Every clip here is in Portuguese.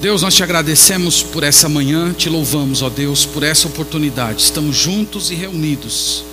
Deus, nós te agradecemos por essa manhã, te louvamos, ó Deus, por essa oportunidade. Estamos juntos e reunidos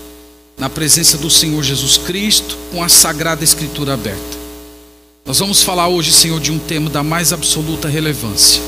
na presença do Senhor Jesus Cristo, com a Sagrada Escritura aberta. Nós vamos falar hoje, Senhor, de um tema da mais absoluta relevância.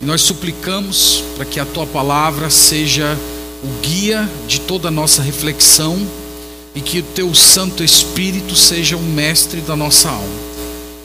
E nós suplicamos para que a tua palavra seja o guia de toda a nossa reflexão e que o teu Santo Espírito seja o mestre da nossa alma.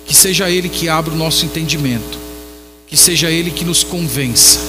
Que seja ele que abra o nosso entendimento que seja Ele que nos convença,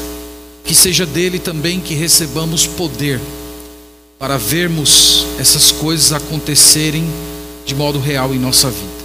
que seja dele também que recebamos poder para vermos essas coisas acontecerem de modo real em nossa vida.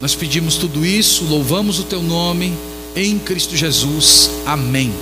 Nós pedimos tudo isso, louvamos o Teu nome, em Cristo Jesus. Amém.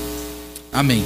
Amém.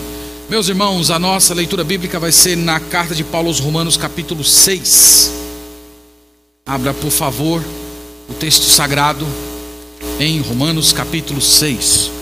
Meus irmãos, a nossa leitura bíblica vai ser na carta de Paulo aos Romanos, capítulo 6. Abra, por favor, o texto sagrado em Romanos, capítulo 6.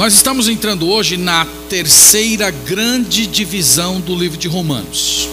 Nós estamos entrando hoje na terceira grande divisão do livro de Romanos.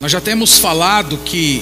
Nós já temos falado que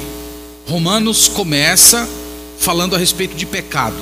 Romanos começa falando a respeito de pecado.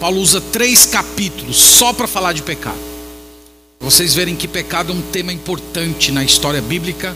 Paulo usa três capítulos só para falar de pecado. Vocês verem que pecado é um tema importante na história bíblica,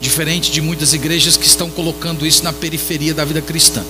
diferente de muitas igrejas que estão colocando isso na periferia da vida cristã.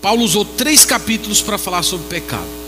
Paulo usou três capítulos para falar sobre pecado.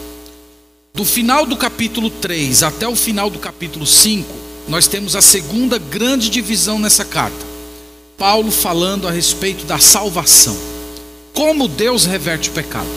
Do final do capítulo 3 até o final do capítulo 5, nós temos a segunda grande divisão nessa carta. Paulo falando a respeito da salvação. Como Deus reverte o pecado.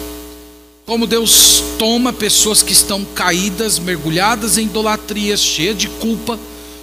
Como Deus toma pessoas que estão caídas, mergulhadas em idolatrias, cheias de culpa.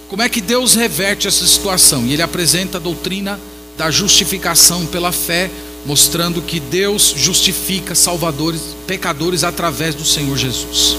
Como é que Deus reverte essa situação? E ele apresenta a doutrina da justificação pela fé, mostrando que Deus justifica salvadores, pecadores através do Senhor Jesus.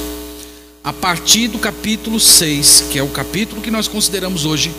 A partir do capítulo 6, que é o capítulo que nós consideramos hoje,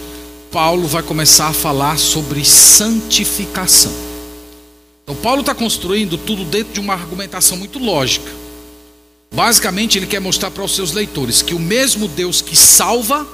Paulo vai começar a falar sobre santificação. Então, Paulo está construindo tudo dentro de uma argumentação muito lógica. Basicamente, ele quer mostrar para os seus leitores que o mesmo Deus que salva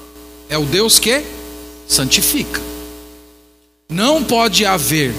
é o Deus que santifica. Não pode haver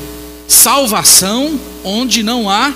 salvação onde não há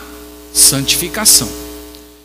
santificação.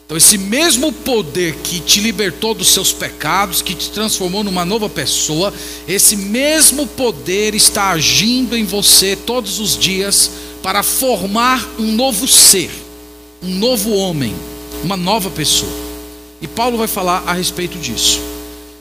Então, esse mesmo poder que te libertou dos seus pecados, que te transformou numa nova pessoa, esse mesmo poder está agindo em você todos os dias para formar um novo ser, um novo homem, uma nova pessoa. E Paulo vai falar a respeito disso.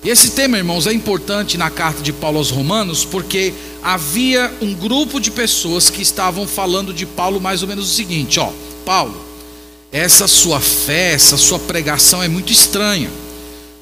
E esse tema, irmãos, é importante na carta de Paulo aos Romanos, porque havia um grupo de pessoas que estavam falando de Paulo mais ou menos o seguinte: ó, Paulo essa sua fé, essa sua pregação é muito estranha.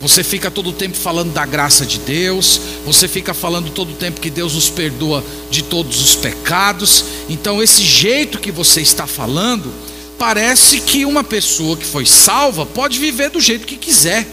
Você fica todo o tempo falando da graça de Deus, você fica falando todo o tempo que Deus nos perdoa de todos os pecados. Então, esse jeito que você está falando, parece que uma pessoa que foi salva pode viver do jeito que quiser.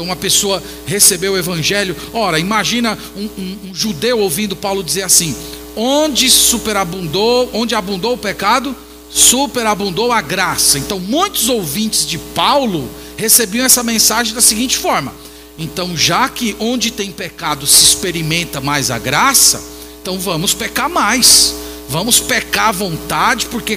Então, uma pessoa recebeu o evangelho. Ora, imagina um, um, um judeu ouvindo Paulo dizer assim: onde superabundou, onde abundou o pecado, superabundou a graça. Então, muitos ouvintes de Paulo recebiam essa mensagem da seguinte forma: então, já que onde tem pecado se experimenta mais a graça, então vamos pecar mais. Vamos pecar à vontade, porque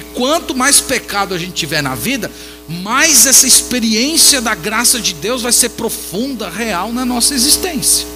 quanto mais pecado a gente tiver na vida, mais essa experiência da graça de Deus vai ser profunda, real na nossa existência.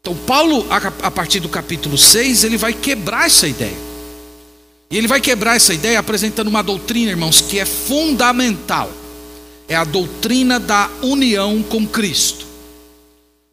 Então, Paulo, a partir do capítulo 6, ele vai quebrar essa ideia. E ele vai quebrar essa ideia apresentando uma doutrina, irmãos, que é fundamental. É a doutrina da união com Cristo.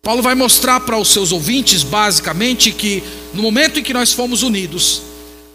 Paulo vai mostrar para os seus ouvintes, basicamente, que no momento em que nós fomos unidos,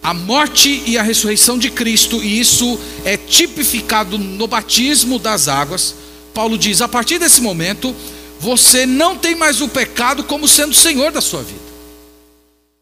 a morte e a ressurreição de Cristo, e isso é tipificado no batismo das águas, Paulo diz: a partir desse momento, você não tem mais o pecado como sendo senhor da sua vida.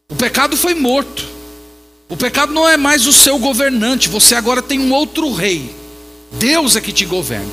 O pecado foi morto. O pecado não é mais o seu governante, você agora tem um outro rei. Deus é que te governa.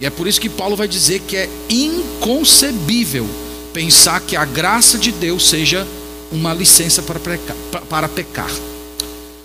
E é por isso que Paulo vai dizer que é inconcebível pensar que a graça de Deus seja uma licença para pecar.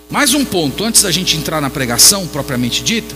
Mais um ponto, antes da gente entrar na pregação propriamente dita,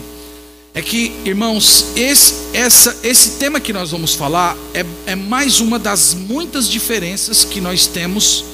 é que, irmãos, esse, essa, esse tema que nós vamos falar é, é mais uma das muitas diferenças que nós temos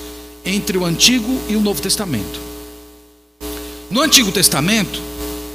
entre o Antigo e o Novo Testamento. No Antigo Testamento,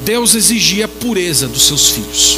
Deus exigia pureza dos seus filhos.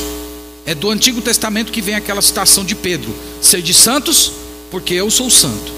É do Antigo Testamento que vem aquela citação de Pedro: ser de santos, porque eu sou santo.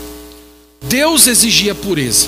Deus exigia pureza,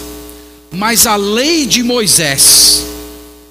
mas a lei de Moisés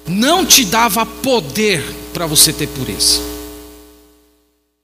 não te dava poder para você ter pureza.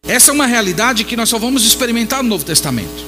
Essa é uma realidade que nós só vamos experimentar no Novo Testamento.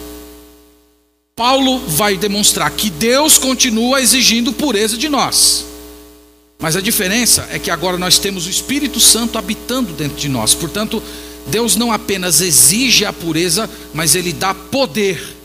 Paulo vai demonstrar que Deus continua exigindo pureza de nós. Mas a diferença é que agora nós temos o Espírito Santo habitando dentro de nós. Portanto, Deus não apenas exige a pureza, mas Ele dá poder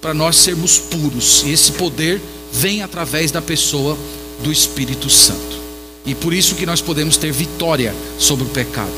para nós sermos puros. E esse poder vem através da pessoa do Espírito Santo. E por isso que nós podemos ter vitória sobre o pecado.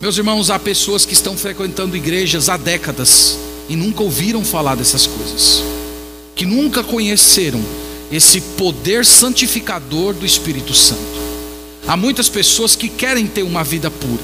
Meus irmãos, há pessoas que estão frequentando igrejas há décadas e nunca ouviram falar dessas coisas, que nunca conheceram esse poder santificador do Espírito Santo. Há muitas pessoas que querem ter uma vida pura,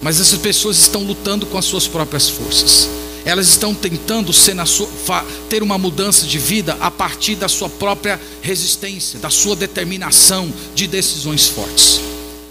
mas essas pessoas estão lutando com as suas próprias forças elas estão tentando sua, ter uma mudança de vida a partir da sua própria resistência, da sua determinação de decisões fortes.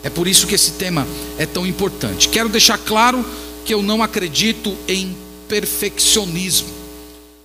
É por isso que esse tema é tão importante. Quero deixar claro que eu não acredito em perfeccionismo.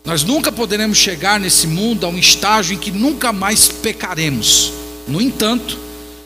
Nós nunca poderemos chegar nesse mundo a um estágio em que nunca mais pecaremos. No entanto,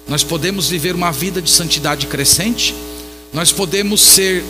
nós podemos viver uma vida de santidade crescente, nós podemos ser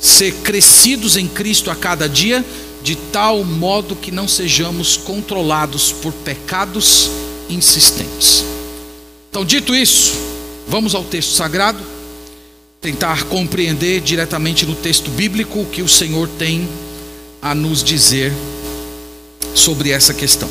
ser crescidos em Cristo a cada dia, de tal modo que não sejamos controlados por pecados insistentes. Então, dito isso, vamos ao texto sagrado, tentar compreender diretamente no texto bíblico o que o Senhor tem a nos dizer sobre essa questão.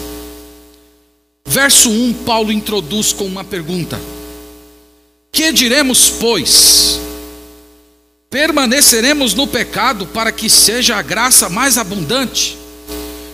Verso 1, Paulo introduz com uma pergunta: Que diremos, pois? Permaneceremos no pecado para que seja a graça mais abundante.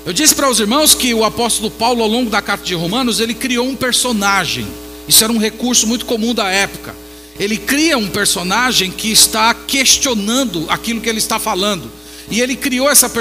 Eu disse para os irmãos que o apóstolo Paulo, ao longo da carta de Romanos, ele criou um personagem. Isso era um recurso muito comum da época. Ele cria um personagem que está questionando aquilo que ele está falando. E ele criou essa,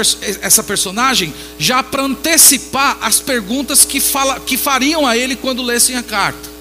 essa personagem já para antecipar as perguntas que, fala, que fariam a ele quando lessem a carta.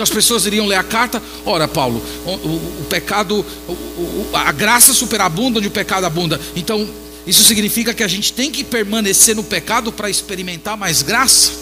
Então as pessoas iriam ler a carta, ora Paulo, o, o, o pecado, o, a graça superabunda onde o pecado abunda. Então isso significa que a gente tem que permanecer no pecado para experimentar mais graça?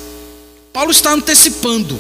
Paulo está antecipando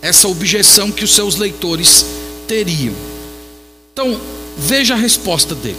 essa objeção que os seus leitores teriam. Então, veja a resposta dele.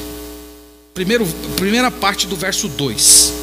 Primeiro, primeira parte do verso 2.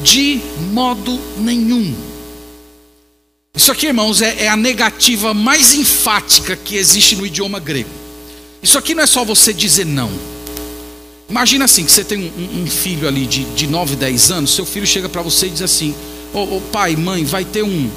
De modo nenhum isso aqui, irmãos, é, é, a negativa mais enfática que existe no idioma grego. Isso aqui não é só você dizer não. Imagina assim, que você tem um, um filho ali de, de 9, 10 anos, seu filho chega para você e diz assim, ô oh, oh, pai, mãe, vai ter um.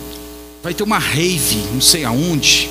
Vai ter uma rave, não sei aonde.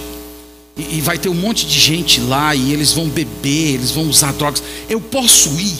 E, e vai ter um monte de gente lá e eles vão beber, eles vão usar drogas. Eu posso ir?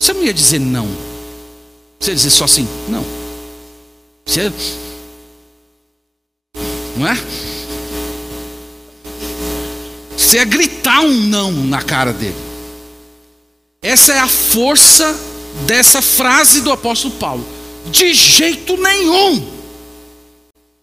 Você não ia dizer não. Você ia dizer só assim, não. Você não é? Você ia gritar um não na cara dele. Essa é a força dessa frase do apóstolo Paulo. De jeito nenhum.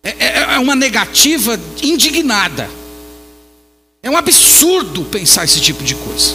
É, é, é uma negativa indignada. É um absurdo pensar esse tipo de coisa.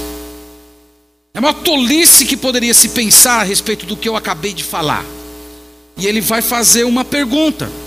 É uma tolice que poderia se pensar a respeito do que eu acabei de falar. E ele vai fazer uma pergunta.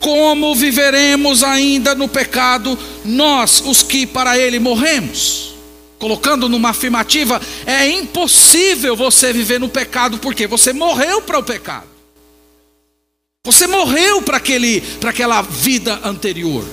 Como viveremos ainda no pecado, nós, os que para ele morremos? Colocando numa afirmativa, é impossível você viver no pecado, porque você morreu para o pecado. Você morreu para aquela vida anterior.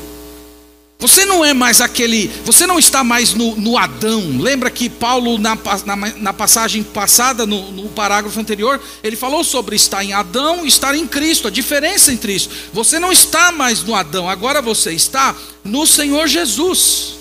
Você não é mais aquele, você não está mais no, no Adão. Lembra que Paulo, na, na, na passagem passada, no, no, parágrafo anterior, ele falou sobre estar em Adão e estar em Cristo, a diferença entre isso. Você não está mais no Adão, agora você está no Senhor Jesus.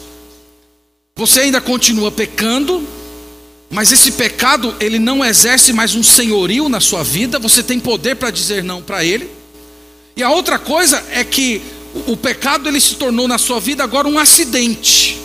Você ainda continua pecando, mas esse pecado, ele não exerce mais um senhorio na sua vida, você tem poder para dizer não para ele. E a outra coisa é que o pecado ele se tornou na sua vida agora um acidente.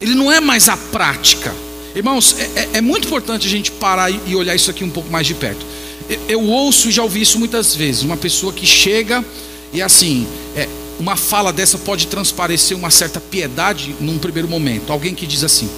Ele não é mais a prática. Irmãos, é, é, é muito importante a gente parar e olhar isso aqui um pouco mais de perto. Eu, eu ouço e já ouvi isso muitas vezes. Uma pessoa que chega e assim, é, uma fala dessa pode transparecer uma certa piedade num primeiro momento. Alguém que diz assim,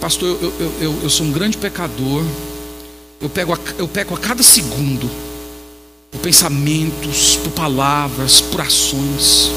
pastor, eu, eu, eu, eu sou um grande pecador, eu, pego a, eu peco a cada segundo, por pensamentos, por palavras, por ações.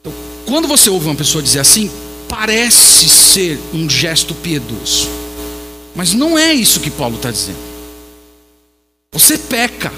Então, quando você ouve uma pessoa dizer assim, parece ser um gesto piedoso, mas não é isso que Paulo está dizendo. Você peca,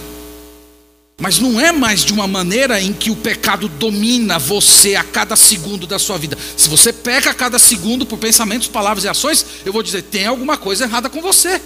mas não é mais de uma maneira em que o pecado domina você a cada segundo da sua vida. Se você peca a cada segundo por pensamentos, palavras e ações, eu vou dizer: tem alguma coisa errada com você.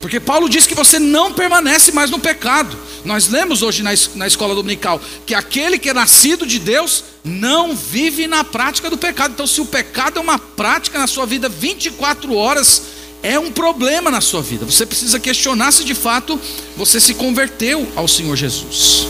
Porque Paulo diz que você não permanece mais no pecado. Nós lemos hoje na, escola dominical que aquele que é nascido de Deus não vive na prática do pecado. Então, se o pecado é uma prática na sua vida 24 horas, é um problema na sua vida. Você precisa questionar se de fato você se converteu ao Senhor Jesus.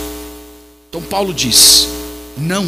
Então, Paulo diz: não,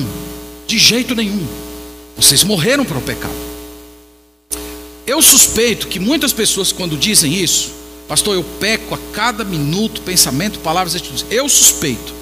de jeito nenhum. Vocês morreram para o pecado. Eu suspeito que muitas pessoas, quando dizem isso, Pastor, eu peco a cada minuto, pensamento, palavras, atitudes. Eu suspeito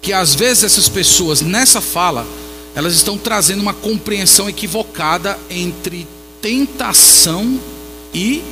que às vezes essas pessoas nessa fala, elas estão trazendo uma compreensão equivocada entre tentação e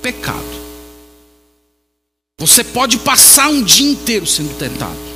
pecado. Você pode passar um dia inteiro sendo tentado.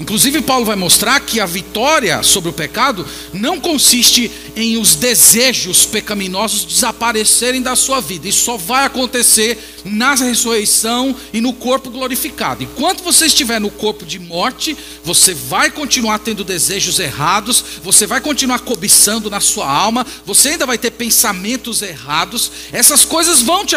Inclusive, Paulo vai mostrar que a vitória sobre o pecado não consiste em os desejos pecaminosos desaparecerem da sua vida. Isso só vai acontecer na ressurreição e no corpo glorificado. Enquanto você estiver no corpo de morte, você vai continuar tendo desejos errados, você vai continuar cobiçando na sua alma, você ainda vai ter pensamentos errados. Essas coisas vão te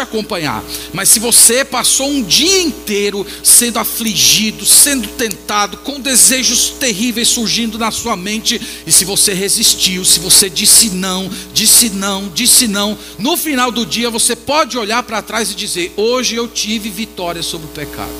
acompanhar. Mas se você passou um dia inteiro sendo afligido, sendo tentado, com desejos, desejos terríveis surgindo na sua mente, e se você resistiu, se você disse não, disse não, disse não, no final do dia você pode olhar para trás e dizer: Hoje eu tive vitória sobre o pecado.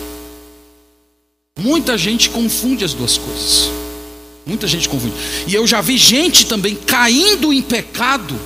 Muita gente confunde as duas coisas. Muita gente confunde. E eu já vi gente também caindo em pecado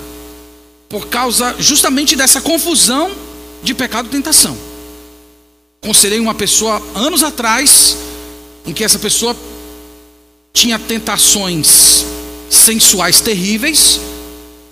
por causa justamente dessa confusão de pecado e tentação. Conselhei uma pessoa anos atrás em que essa pessoa tinha tentações sensuais terríveis,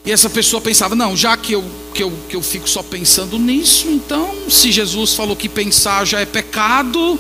e essa pessoa pensava: não, já que eu, que, eu, que eu fico só pensando nisso, então, se Jesus falou que pensar já é pecado,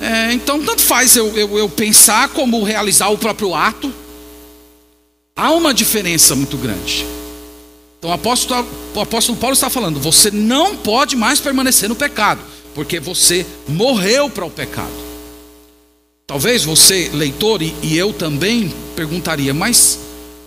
é, então tanto faz eu, eu, eu pensar como realizar o próprio ato. Há uma diferença muito grande. Então o apóstolo, o apóstolo Paulo está falando: você não pode mais permanecer no pecado, porque você morreu para o pecado. Talvez você, leitor, e, eu também perguntaria, mas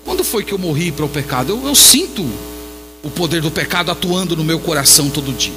quando foi que eu morri para o pecado? Eu, eu sinto o poder do pecado atuando no meu coração todo dia.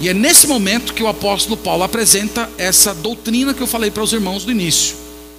E é nesse momento que o apóstolo Paulo apresenta essa doutrina que eu falei para os irmãos no início: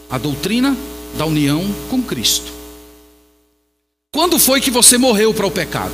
a doutrina da união com Cristo. Quando foi que você morreu para o pecado?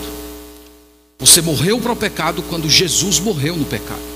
Você morreu para o pecado quando Jesus morreu no pecado.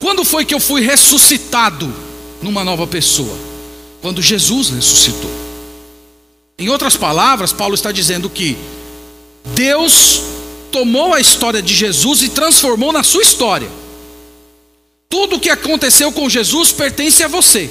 Quando foi que eu fui ressuscitado numa nova pessoa, quando Jesus ressuscitou. Em outras palavras, Paulo está dizendo que Deus tomou a história de Jesus e transformou na sua história. Tudo o que aconteceu com Jesus pertence a você.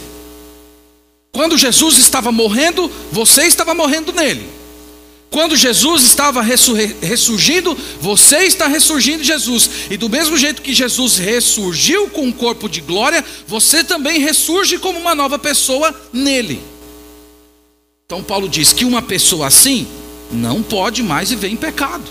Quando Jesus estava morrendo, você estava morrendo nele. Quando Jesus estava ressurgindo, você está ressurgindo Jesus. E do mesmo jeito que Jesus ressurgiu com um corpo de glória, você também ressurge como uma nova pessoa nele. Então Paulo diz que uma pessoa assim não pode mais viver em pecado.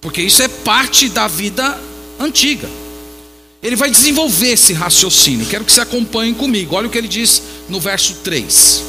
Porque isso é parte da vida antiga. Ele vai desenvolver esse raciocínio. Quero que você acompanhe comigo. Olha o que ele diz no verso 3.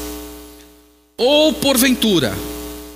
Ou porventura,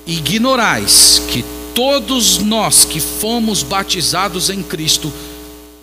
ignorais que todos nós que fomos batizados em Cristo,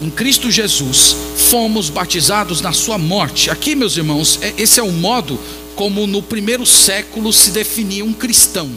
em Cristo Jesus, fomos batizados na sua morte. Aqui, meus irmãos, é, esse é o modo como no primeiro século se definia um cristão.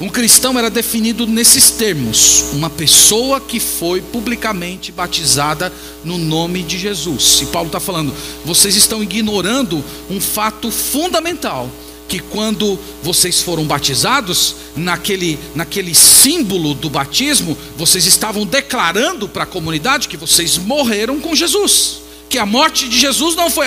Um cristão era definido nesses termos: uma pessoa que foi publicamente batizada no nome de Jesus. E Paulo está falando, vocês estão ignorando um fato fundamental que quando vocês foram batizados, naquele, naquele símbolo do batismo, vocês estavam declarando para a comunidade que vocês morreram com Jesus. Que a morte de Jesus não foi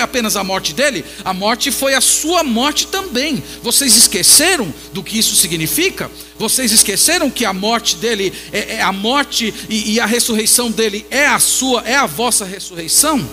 apenas a morte dele, a morte foi a sua morte também. Vocês esqueceram do que isso significa? Vocês esqueceram que a morte dele é, é a morte e, e a ressurreição dele é a sua, é a vossa ressurreição?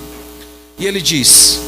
E ele diz: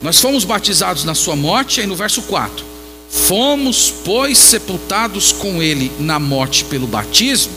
Nós fomos batizados na sua morte, aí no verso 4 Fomos, pois, sepultados com ele na morte pelo batismo,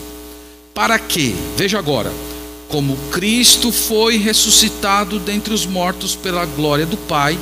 para que, veja agora, como Cristo foi ressuscitado dentre os mortos pela glória do Pai,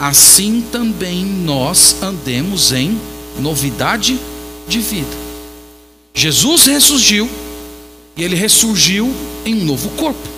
assim também nós andemos em novidade de vida. Jesus ressurgiu e ele ressurgiu em um novo corpo.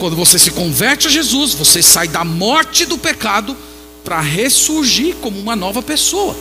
Quando você se converte a Jesus, você sai da morte do pecado para ressurgir como uma nova pessoa.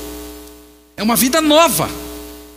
É uma vida nova,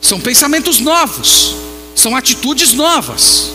são pensamentos novos, são atitudes novas.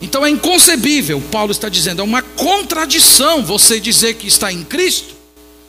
Então é inconcebível, Paulo está dizendo, é uma contradição você dizer que está em Cristo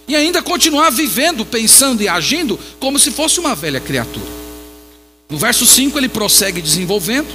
e ainda continuar vivendo, pensando e agindo como se fosse uma velha criatura. No verso 5 ele prossegue desenvolvendo,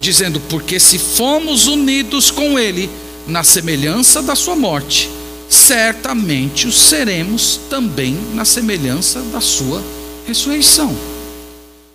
dizendo: Porque se fomos unidos com Ele na semelhança da Sua morte, certamente o seremos também na semelhança da sua ressurreição.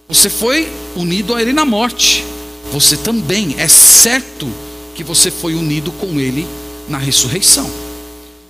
Você foi unido a ele na morte, você também é certo que você foi unido com ele na ressurreição.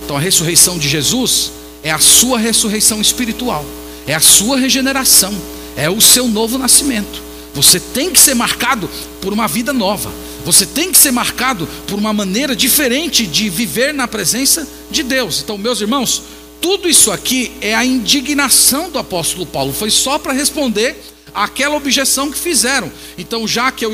Então a ressurreição de Jesus é a sua ressurreição espiritual, é a sua regeneração, é o seu novo nascimento. Você tem que ser marcado por uma vida nova. Você tem que ser marcado por uma maneira diferente de viver na presença de Deus. Então, meus irmãos, tudo isso aqui é a indignação do apóstolo Paulo. Foi só para responder aquela objeção que fizeram. Então, já que eu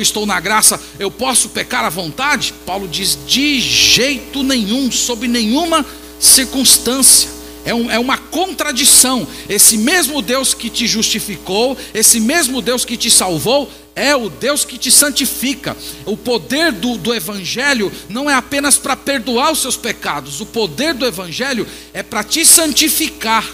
estou na graça, eu posso pecar à vontade? Paulo diz: de jeito nenhum, sob nenhuma circunstância. É, um, é, uma contradição. Esse mesmo Deus que te justificou, esse mesmo Deus que te salvou, é o Deus que te santifica. O poder do, do Evangelho não é apenas para perdoar os seus pecados, o poder do Evangelho é para te santificar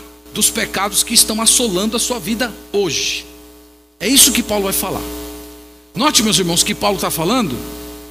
dos pecados que estão assolando a sua vida hoje. É isso que Paulo vai falar. Note, meus irmãos, que Paulo está falando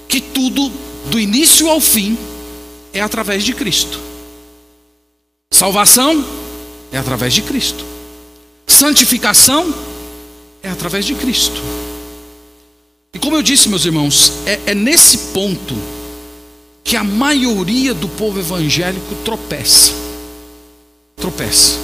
que tudo, do início ao fim, é através de Cristo. Salvação é através de Cristo. Santificação é através de Cristo. E como eu disse, meus irmãos, é, é nesse ponto que a maioria do povo evangélico tropeça. Tropeça.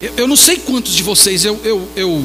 Eu, eu não sei quantos de vocês, eu, eu, eu,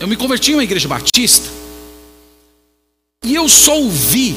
eu me converti em uma igreja batista, e eu só ouvi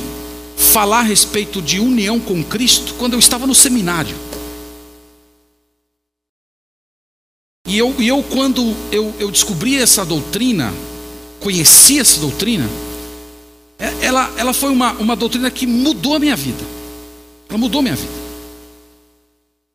falar a respeito de união com Cristo quando eu estava no seminário. E eu, e eu quando eu, eu descobri essa doutrina, conheci essa doutrina, é, ela, ela foi uma, uma doutrina que mudou a minha vida. Ela mudou a minha vida.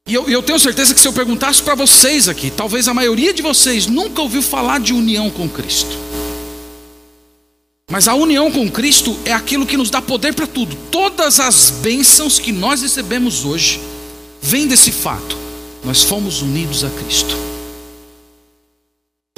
E eu, eu tenho certeza que se eu perguntasse para vocês aqui, talvez a maioria de vocês nunca ouviu falar de união com Cristo. Mas a união com Cristo é aquilo que nos dá poder para tudo. Todas as bênçãos que nós recebemos hoje vêm desse fato. Nós fomos unidos a Cristo.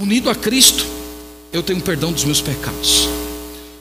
Unido a Cristo, eu tenho perdão dos meus pecados.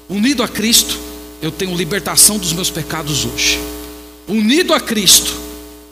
Unido a Cristo, eu tenho libertação dos meus pecados hoje. Unido a Cristo,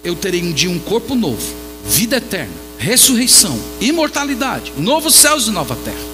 eu terei um dia um corpo novo, vida eterna, ressurreição, imortalidade, novos céus e nova terra.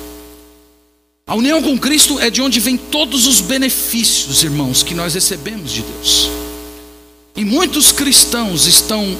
A união com Cristo é de onde vem todos os benefícios, irmãos, que nós recebemos de Deus. E muitos cristãos estão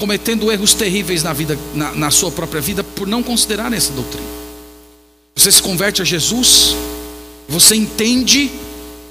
cometendo erros terríveis na vida, na, na sua própria vida, por não considerarem essa doutrina. Você se converte a Jesus, você entende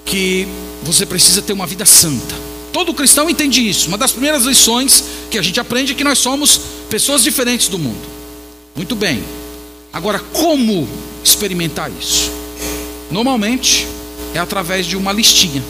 que você precisa ter uma vida santa. Todo cristão entende isso. Uma das primeiras lições que a gente aprende é que nós somos pessoas diferentes do mundo. Muito bem. Agora, como experimentar isso? Normalmente é através de uma listinha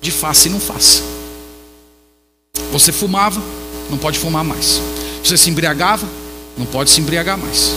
de faça e não faça. Você fumava, não pode fumar mais. Você se embriagava, não pode se embriagar mais.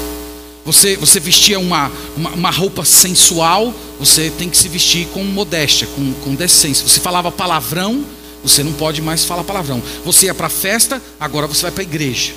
Você, você vestia uma, uma, uma, roupa sensual, você tem que se vestir com modéstia, com, com decência. Você falava palavrão, você não pode mais falar palavrão. Você ia para a festa, agora você vai para a igreja.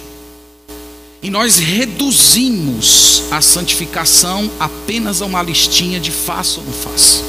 E nós reduzimos a santificação apenas a uma listinha de faça ou não faça.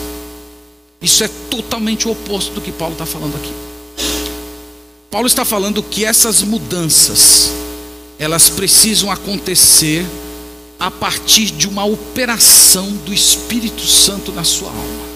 Isso é totalmente o oposto do que Paulo está falando aqui. Paulo está falando que essas mudanças, elas precisam acontecer a partir de uma operação do Espírito Santo na sua alma.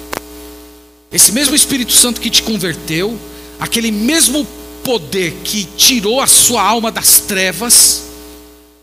Esse mesmo Espírito Santo que te converteu, aquele mesmo poder que tirou a sua alma das trevas,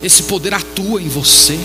esse poder atua em você,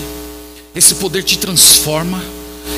esse poder te transforma,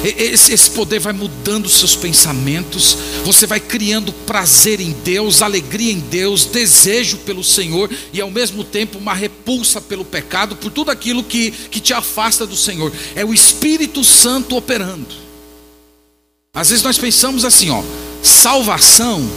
esse, esse poder vai mudando os seus pensamentos, você vai criando prazer em Deus, alegria em Deus, desejo pelo Senhor e ao mesmo tempo uma repulsa pelo pecado, por tudo aquilo que, que te afasta do Senhor. É o Espírito Santo operando. Às vezes nós pensamos assim, ó, salvação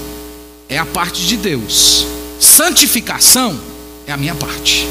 é a parte de Deus, santificação é a minha parte.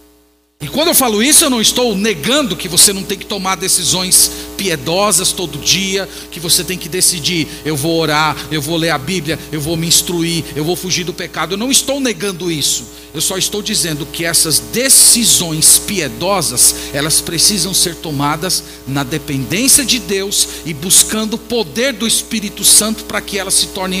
E quando eu falo isso, eu não estou negando que você não tem que tomar decisões piedosas todo dia, que você tem que decidir: eu vou orar, eu vou ler a Bíblia, eu vou me instruir, eu vou fugir do pecado. Eu não estou negando isso. Eu só estou dizendo que essas decisões piedosas, elas precisam ser tomadas na dependência de Deus e buscando o poder do Espírito Santo para que elas se tornem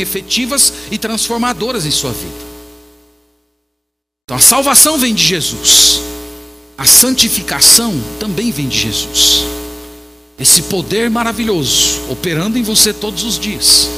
efetivas e transformadoras em sua vida. Então a salvação vem de Jesus. A santificação também vem de Jesus. Esse poder maravilhoso operando em você todos os dias,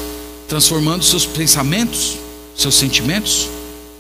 transformando seus pensamentos, seus sentimentos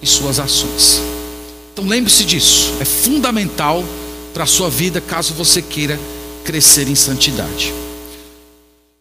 e suas ações. Então lembre-se disso, é fundamental para a sua vida caso você queira crescer em santidade.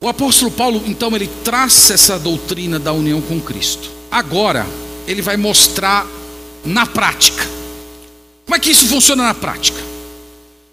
O apóstolo Paulo, então, ele traz essa doutrina da união com Cristo. Agora, ele vai mostrar na prática como é que isso funciona na prática?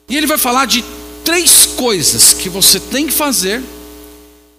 E ele vai falar de três coisas que você tem que fazer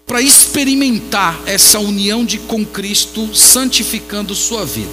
para experimentar essa união de com Cristo, santificando sua vida.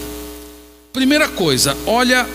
Primeira coisa, olha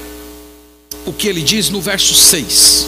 o que ele diz no verso 6.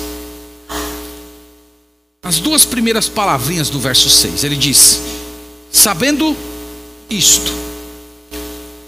As duas primeiras palavrinhas do verso 6, ele diz: Sabendo isto.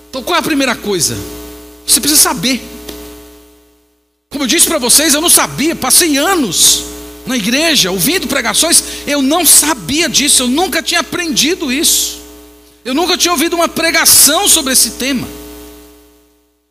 Então qual é a primeira coisa? Você precisa saber. Como eu disse para vocês, eu não sabia, passei anos na igreja ouvindo pregações, eu não sabia disso, eu nunca tinha aprendido isso. Eu nunca tinha ouvido uma pregação sobre esse tema.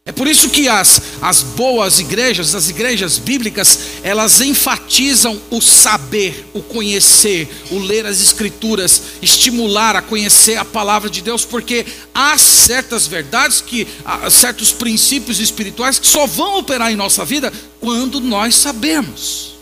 É por isso que as, as boas igrejas, as igrejas bíblicas, elas enfatizam o saber, o conhecer, o ler as escrituras, estimular a conhecer a palavra de Deus, porque há certas verdades que há certos princípios espirituais que só vão operar em nossa vida quando nós sabemos.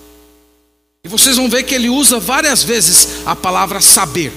E vocês vão ver que ele usa várias vezes a palavra saber.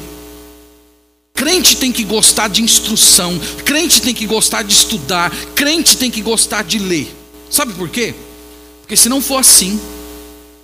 Crente tem que gostar de instrução, crente tem que gostar de estudar, crente tem que gostar de ler. Sabe por quê? Porque se não for assim,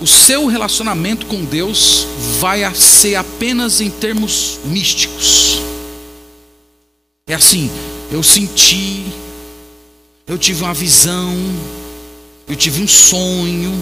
o seu relacionamento com Deus vai ser apenas em termos místicos. É assim, eu senti, eu tive uma visão, eu tive um sonho,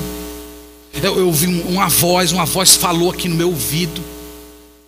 eu, ouvi uma voz, uma voz falou aqui no meu ouvido.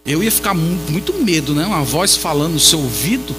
Eu ia ficar muito medo, né? Uma voz falando no seu ouvido.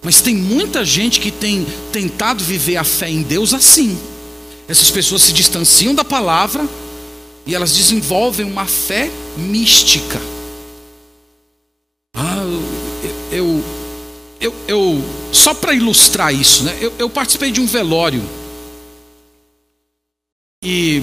Mas tem muita gente que tem tentado viver a fé em Deus assim. Essas pessoas se distanciam da palavra e elas desenvolvem uma fé mística. Ah, eu, eu, eu só para ilustrar isso, né? Eu, eu participei de um velório e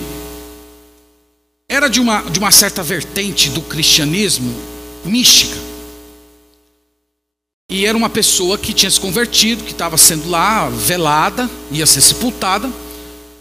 era de uma, de uma certa vertente do cristianismo mística. E era uma pessoa que tinha se convertido, que estava sendo lá velada, ia ser sepultada.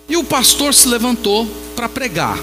E o pastor se levantou para pregar.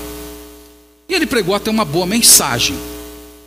E ele pregou até uma boa mensagem.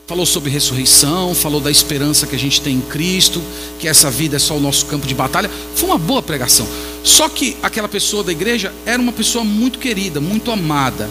Falou sobre ressurreição, falou da esperança que a gente tem em Cristo, que essa vida é só o nosso campo de batalha. Foi uma boa pregação. Só que aquela pessoa da igreja era uma pessoa muito querida, muito amada.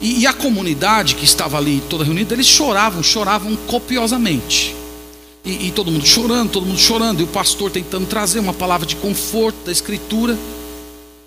E, e a comunidade que estava ali toda reunida, eles choravam, choravam copiosamente. E, e, todo mundo chorando, todo mundo chorando, e o pastor tentando trazer uma palavra de conforto da Escritura,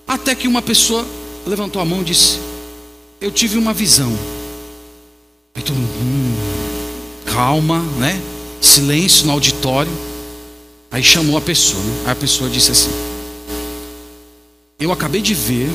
até que uma pessoa levantou a mão e disse: Eu tive uma visão. Aí todo mundo, hum, calma, né? Silêncio no auditório. Aí chamou a pessoa, né? Aí a pessoa disse assim: Eu acabei de ver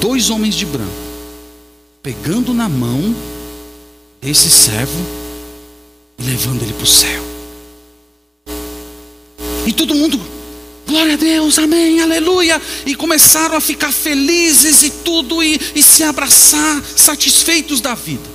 dois homens de branco, pegando na mão esse servo e levando ele para o céu. E todo mundo, glória a Deus, amém, aleluia. E começaram a ficar felizes e tudo, e, e se abraçar, satisfeitos da vida.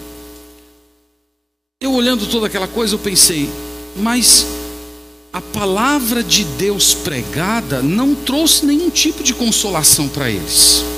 Eu olhando toda aquela coisa, eu pensei, mas a palavra de Deus pregada não trouxe nenhum tipo de consolação para eles.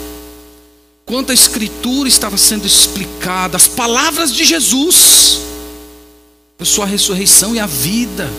Quando a Escritura estava sendo explicada, as palavras de Jesus, eu sou a ressurreição e a vida.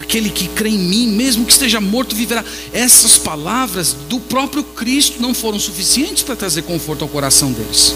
Aquele que crê em mim, mesmo que esteja morto, viverá. Essas palavras do próprio Cristo não foram suficientes para trazer conforto ao coração deles.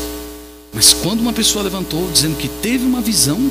Mas quando uma pessoa levantou dizendo que teve uma visão,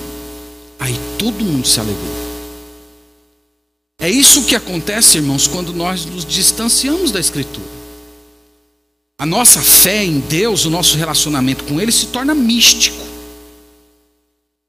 aí todo mundo se alegrou. É isso que acontece, irmãos, quando nós nos distanciamos da Escritura. A nossa fé em Deus, o nosso relacionamento com Ele se torna místico.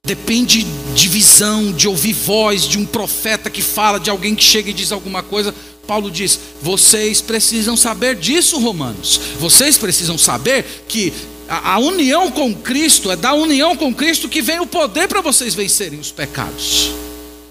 Depende de visão, de ouvir voz, de um profeta que fala, de alguém que chega e diz alguma coisa. Paulo diz: vocês precisam saber disso, Romanos. Vocês precisam saber que a, a união com Cristo é da união com Cristo que vem o poder para vocês vencerem os pecados.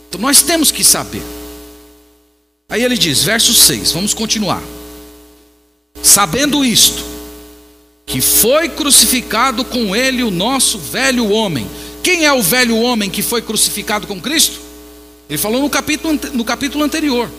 Então nós temos que saber. Aí ele diz, verso 6, vamos continuar. Sabendo isto, que foi crucificado com ele o nosso velho homem quem é o velho homem que foi crucificado com Cristo? Ele falou no capítulo, no capítulo anterior.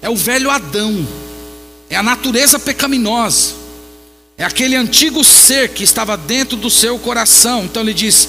É o velho Adão, é a natureza pecaminosa, é aquele antigo ser que estava dentro do seu coração. Então ele diz: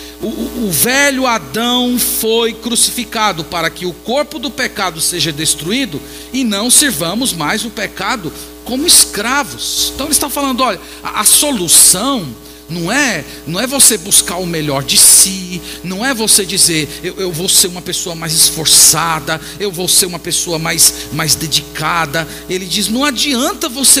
o, o, velho Adão foi crucificado para que o corpo do pecado seja destruído e não sirvamos mais o pecado como escravos. Então ele está falando: olha, a, a solução não é, não é você buscar o melhor de si, não é você dizer eu, eu, vou ser uma pessoa mais esforçada, eu vou ser uma pessoa mais, mais dedicada. Ele diz: não adianta você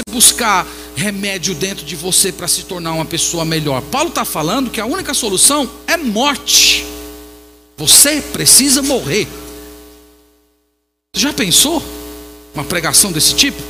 buscar remédio dentro de você para se tornar uma pessoa melhor. Paulo está falando que a única solução é morte. Você precisa morrer. Você já pensou uma pregação desse tipo?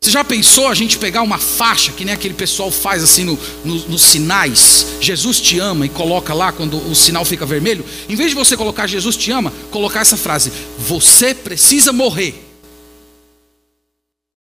Você já pensou a gente pegar uma faixa, que nem aquele pessoal faz assim no, no, nos sinais, Jesus te ama e coloca lá quando o sinal fica vermelho? Em vez de você colocar Jesus te ama, colocar essa frase: Você precisa morrer.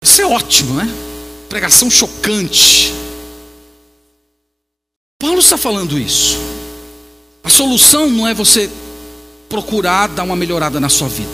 Isso é ótimo, né? Pregação chocante. Paulo está falando isso. A solução não é você procurar dar uma melhorada na sua vida.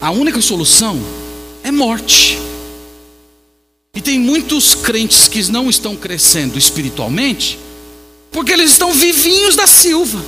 A única solução é morte. E tem muitos crentes que não estão crescendo espiritualmente, porque eles estão vivinhos da Silva.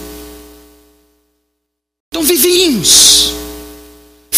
Estão vivinhos.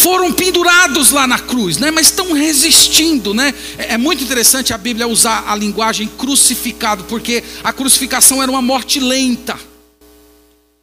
Foram pendurados lá na cruz, né? mas estão resistindo. Né? É, é muito interessante a Bíblia usar a linguagem crucificado, porque a crucificação era uma morte lenta.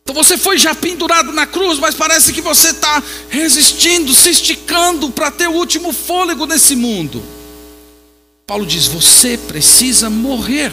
Então você foi já pendurado na cruz, mas parece que você está resistindo, se esticando para ter o último fôlego nesse mundo. Paulo diz: você precisa morrer.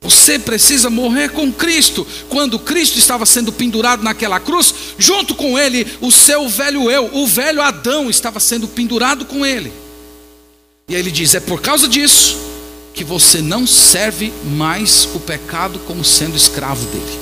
Você precisa morrer com Cristo. Quando Cristo estava sendo pendurado naquela cruz, junto com ele, o seu velho eu, o velho Adão, estava sendo pendurado com ele. E aí ele diz: é por causa disso que você não serve mais o pecado como sendo escravo dele.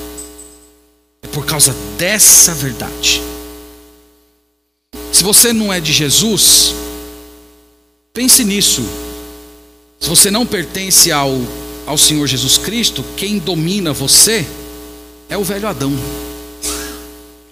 É por causa dessa verdade. Se você não é de Jesus, pense nisso se você não pertence ao, ao Senhor Jesus Cristo, quem domina você é o velho Adão.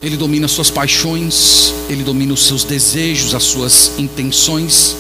Ele domina suas paixões, ele domina os seus desejos, as suas intenções.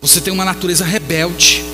Você tem uma natureza rebelde.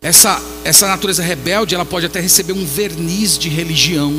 Essa, essa natureza rebelde, ela pode até receber um verniz de religião,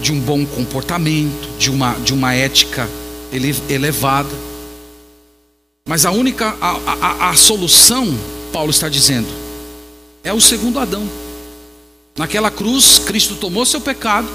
de um bom comportamento, de uma, de uma ética elevada. Mas a única a, a, a solução Paulo está dizendo? É o segundo Adão. Naquela cruz, Cristo tomou seu pecado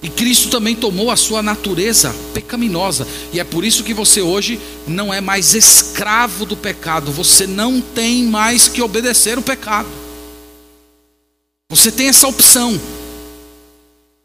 e Cristo também tomou a sua natureza pecaminosa. E é por isso que você hoje não é mais escravo do pecado, você não tem mais que obedecer o pecado. Você tem essa opção.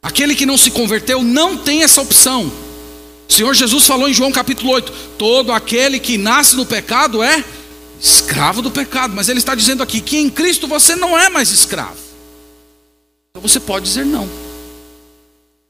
Aquele que não se converteu não tem essa opção. O Senhor Jesus falou em João capítulo 8: todo aquele que nasce no pecado é escravo do pecado, mas ele está dizendo aqui que em Cristo você não é mais escravo. Então você pode dizer não.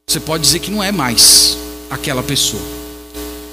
Você pode dizer que não é mais aquela pessoa.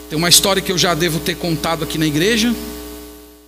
Tem uma história que eu já devo ter contado aqui na igreja,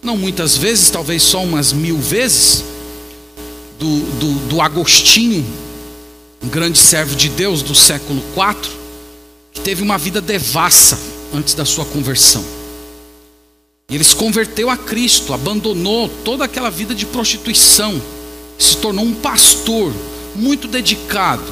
não muitas vezes, talvez só umas mil vezes, do, do, do Agostinho, um grande servo de Deus do século IV, que teve uma vida devassa antes da sua conversão. E ele se converteu a Cristo, abandonou toda aquela vida de prostituição, se tornou um pastor muito dedicado.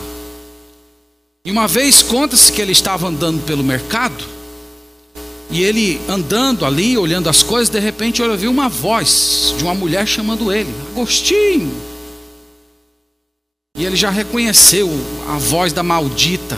E uma vez conta-se que ele estava andando pelo mercado, e ele andando ali, olhando as coisas, de repente ele ouviu uma voz de uma mulher chamando ele: Agostinho. E ele já reconheceu a voz da maldita.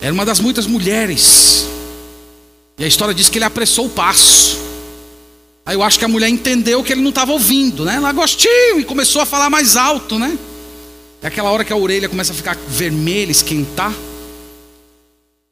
Era uma das muitas mulheres. E a história diz que ele apressou o passo. Aí eu acho que a mulher entendeu que ele não estava ouvindo, né? Agostinho! E começou a falar mais alto, né? É aquela hora que a orelha começa a ficar vermelha, esquentar.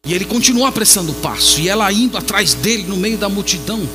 E ele continua apressando o passo. E ela indo atrás dele no meio da multidão.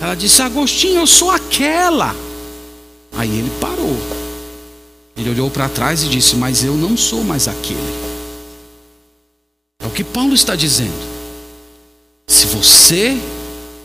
Ela disse: Agostinho, eu sou aquela. Aí ele parou. Ele olhou para trás e disse: Mas eu não sou mais aquele. É o que Paulo está dizendo. Se você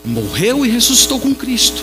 morreu e ressuscitou com Cristo,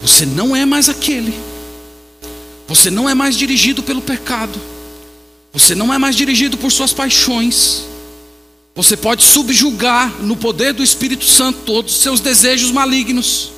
você não é mais aquele. Você não é mais dirigido pelo pecado. Você não é mais dirigido por suas paixões. Você pode subjugar no poder do Espírito Santo todos os seus desejos malignos,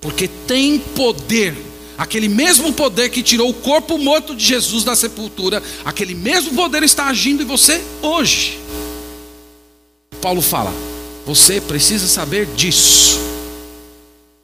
porque tem poder, aquele mesmo poder que tirou o corpo morto de Jesus da sepultura, aquele mesmo poder está agindo em você hoje. Paulo fala: você precisa saber disso,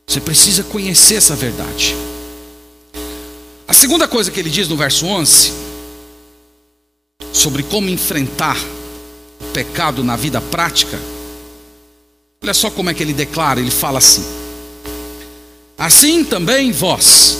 você precisa conhecer essa verdade. A segunda coisa que ele diz no verso 11, sobre como enfrentar pecado na vida prática, olha só como é que ele declara: ele fala assim: Assim também vós,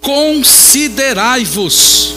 considerai-vos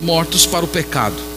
mortos para o pecado,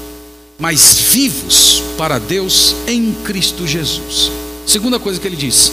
mas vivos para Deus em Cristo Jesus. Segunda coisa que ele diz: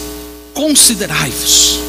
considerai-vos.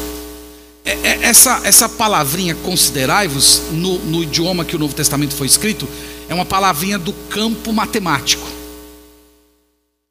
É, é, essa, essa palavrinha considerai-vos, no, no idioma que o Novo Testamento foi escrito, é uma palavrinha do campo matemático.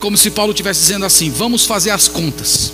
Como se Paulo estivesse dizendo assim: vamos fazer as contas.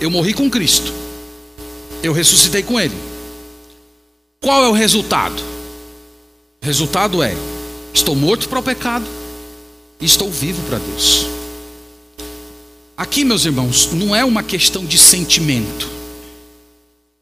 Eu morri com Cristo, eu ressuscitei com Ele. Qual é o resultado? O resultado é: estou morto para o pecado e estou vivo para Deus. Aqui, meus irmãos, não é uma questão de sentimento.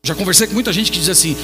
Já conversei com muita gente que diz assim,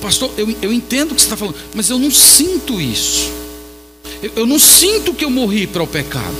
pastor, eu, eu entendo o que você está falando, mas eu não sinto isso. Eu, eu não sinto que eu morri para o pecado.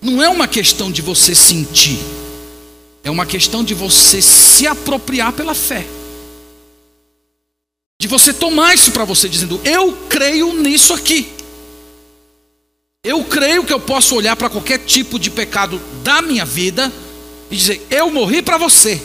Não é uma questão de você sentir, é uma questão de você se apropriar pela fé. De você tomar isso para você, dizendo: Eu creio nisso aqui. Eu creio que eu posso olhar para qualquer tipo de pecado da minha vida e dizer: Eu morri para você.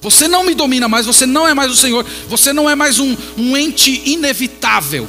Você não me domina mais, você não é mais o Senhor, você não é mais um, um ente inevitável.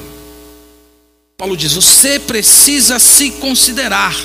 Paulo diz: você precisa se considerar.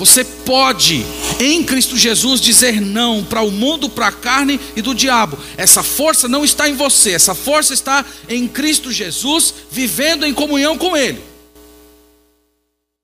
Você pode, em Cristo Jesus, dizer não para o mundo, para a carne e do diabo. Essa força não está em você, essa força está em Cristo Jesus, vivendo em comunhão com Ele.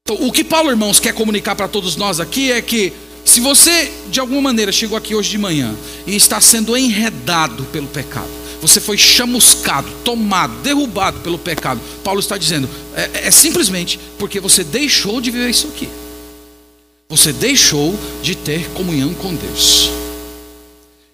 Então, o que Paulo, irmãos, quer comunicar para todos nós aqui é que, se você de alguma maneira chegou aqui hoje de manhã e está sendo enredado pelo pecado, você foi chamuscado, tomado, derrubado pelo pecado. Paulo está dizendo, é, é simplesmente porque você deixou de viver isso aqui. Você deixou de ter comunhão com Deus.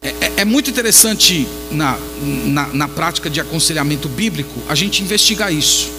É, é, é muito interessante na, na, na prática de aconselhamento bíblico a gente investigar isso.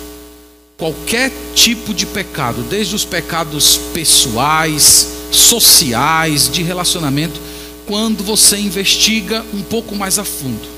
Qualquer tipo de pecado, desde os pecados pessoais, sociais, de relacionamento, quando você investiga um pouco mais a fundo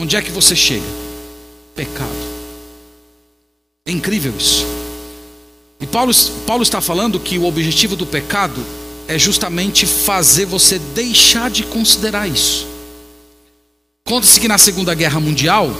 Onde é que você chega? Pecado. É incrível isso. E Paulo, Paulo está falando que o objetivo do pecado é justamente fazer você deixar de considerar isso. Conta-se que na Segunda Guerra Mundial,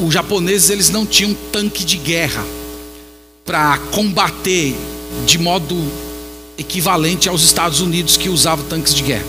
os japoneses eles não tinham tanque de guerra para combater de modo equivalente aos Estados Unidos que usavam tanques de guerra.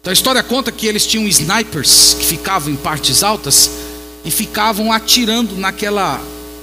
Então a história conta que eles tinham snipers que ficavam em partes altas e ficavam atirando naquela,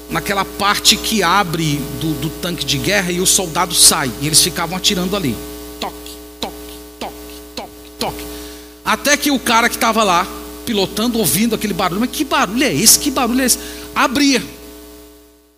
naquela parte que abre do, do tanque de guerra e o soldado sai. E eles ficavam atirando ali. Toque, toque, toque, toque, toque. Até que o cara que estava lá, pilotando, ouvindo aquele barulho, mas que barulho é esse? Que barulho é esse? Abria.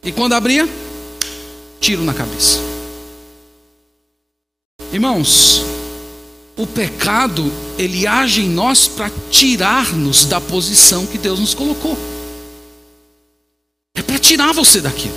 E quando abria, tiro na cabeça. Irmãos, o pecado, ele age em nós para tirar-nos da posição que Deus nos colocou. É para tirar você daquilo.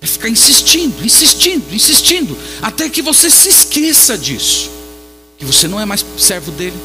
É ficar insistindo, insistindo, insistindo, até que você se esqueça disso. Que você não é mais servo dele,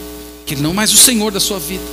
que ele não é mais o Senhor da sua vida.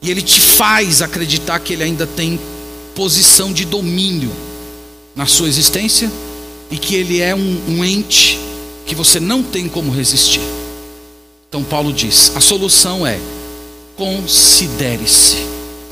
E ele te faz acreditar que ele ainda tem posição de domínio na sua existência e que ele é um, um ente que você não tem como resistir. Então Paulo diz: a solução é considere-se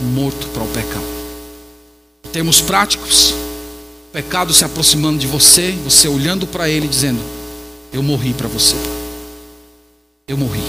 morto para o pecado. Termos práticos, pecado se aproximando de você, você olhando para ele dizendo: Eu morri para você. Eu morri.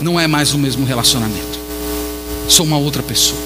Não é mais o mesmo relacionamento. Sou uma outra pessoa.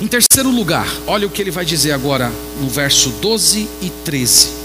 Em terceiro lugar, olha o que ele vai dizer agora no verso 12 e 13.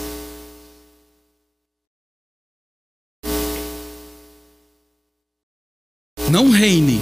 Não reine,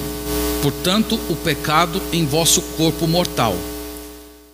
portanto, o pecado em vosso corpo mortal,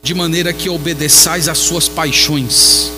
de maneira que obedeçais às suas paixões,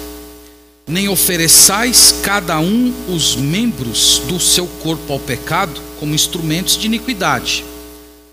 nem ofereçais cada um os membros do seu corpo ao pecado como instrumentos de iniquidade,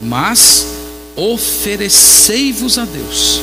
mas oferecei-vos a Deus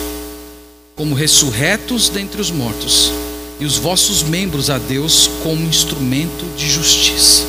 como ressurretos dentre os mortos, e os vossos membros a Deus como instrumento de justiça.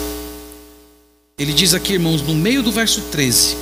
Ele diz aqui, irmãos, no meio do verso 13: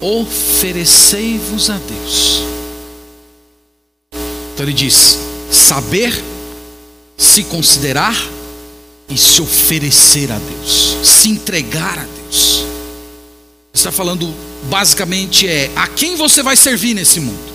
Oferecei-vos a Deus. Então ele diz: saber, se considerar e se oferecer a Deus, se entregar a Deus. Está falando basicamente é a quem você vai servir nesse mundo.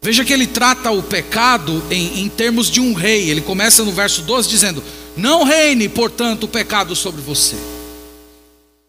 Veja que ele trata o pecado em, em termos de um rei. Ele começa no verso 12 dizendo: Não reine, portanto, o pecado sobre você.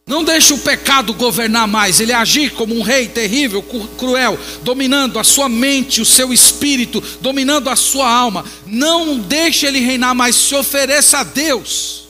Não deixe o pecado governar mais, ele agir como um rei terrível, cruel, dominando a sua mente, o seu espírito, dominando a sua alma. Não deixe ele reinar mais, se ofereça a Deus.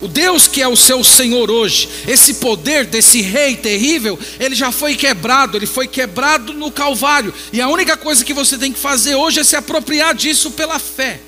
O Deus que é o seu Senhor hoje, esse poder desse rei terrível, ele já foi quebrado, ele foi quebrado no Calvário, e a única coisa que você tem que fazer hoje é se apropriar disso pela fé.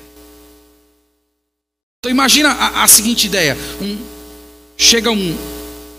Então imagina a, a seguinte ideia: um, chega um,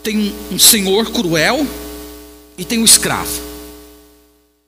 tem um, senhor cruel e tem um escravo.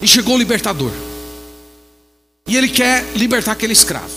E chegou o libertador. E ele quer libertar aquele escravo.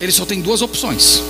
Ele só tem duas opções: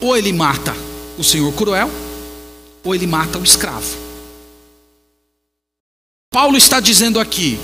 ou ele mata o senhor cruel, ou ele mata o escravo. Paulo está dizendo aqui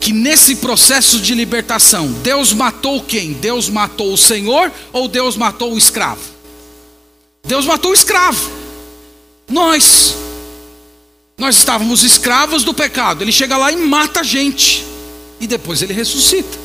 que nesse processo de libertação, Deus matou quem? Deus matou o senhor ou Deus matou o escravo? Deus matou o escravo. Nós. Nós estávamos escravos do pecado. Ele chega lá e mata a gente. E depois ele ressuscita.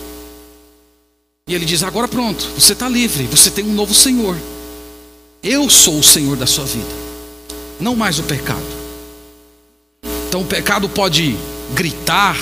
E ele diz: agora pronto, você está livre, você tem um novo Senhor. Eu sou o Senhor da sua vida, não mais o pecado. Então o pecado pode gritar,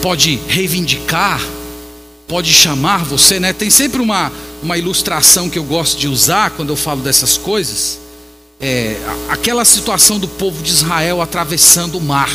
pode reivindicar, pode chamar você, né? Tem sempre uma, uma ilustração que eu gosto de usar quando eu falo dessas coisas é, aquela situação do povo de Israel atravessando o mar.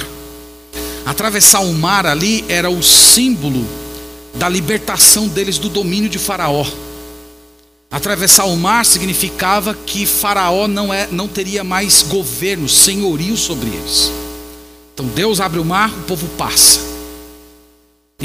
Atravessar o mar ali era o símbolo da libertação deles do domínio de Faraó. Atravessar o mar significava que Faraó não, é, não teria mais governo, senhorio sobre eles. Então Deus abre o mar, o povo passa.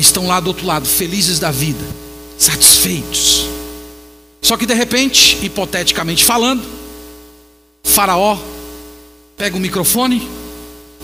Estão lá do outro lado, felizes da vida, satisfeitos. Só que de repente, hipoteticamente falando, Faraó pega o microfone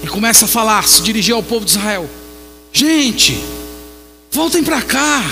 e começa a falar, se dirigir ao povo de Israel: Gente, voltem para cá.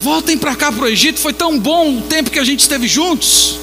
Voltem para cá para o Egito. Foi tão bom o tempo que a gente esteve juntos.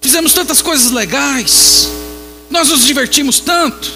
Fizemos tantas coisas legais. Nós nos divertimos tanto.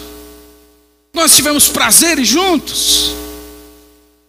Nós tivemos prazeres juntos.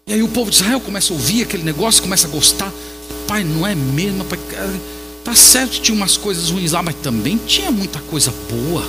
E aí o povo de Israel começa a ouvir aquele negócio, começa a gostar. Pai, não é mesmo? Pai, Tá certo que tinha umas coisas ruins lá, mas também tinha muita coisa boa.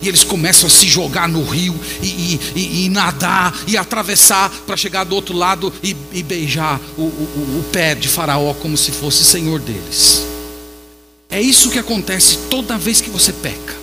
E eles começam a se jogar no rio e, e, e, e nadar e atravessar para chegar do outro lado e, beijar o, o, o pé de Faraó como se fosse senhor deles. É isso que acontece toda vez que você peca.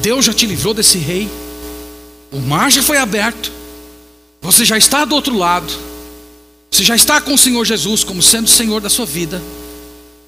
Deus já te livrou desse rei, o mar já foi aberto, você já está do outro lado, você já está com o Senhor Jesus como sendo o Senhor da sua vida.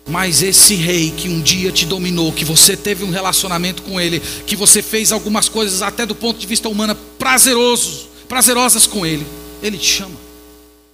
Mas esse rei que um dia te dominou, que você teve um relacionamento com ele, que você fez algumas coisas até do ponto de vista humano prazerosos, prazerosas com ele, ele te chama.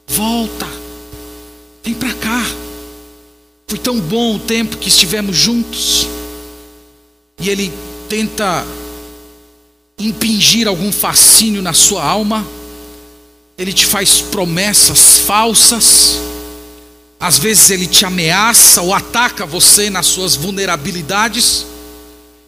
Volta. Vem para cá. Foi tão bom o tempo que estivemos juntos. E ele tenta impingir algum fascínio na sua alma. Ele te faz promessas falsas às vezes ele te ameaça ou ataca você nas suas vulnerabilidades.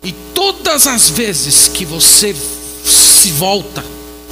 E todas as vezes que você se volta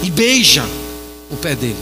e beija o pé dele,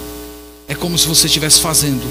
é como se você estivesse fazendo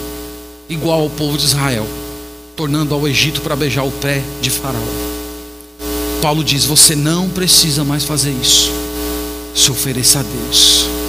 igual ao povo de Israel, tornando ao Egito para beijar o pé de Faraó. Paulo diz: Você não precisa mais fazer isso. Se ofereça a Deus.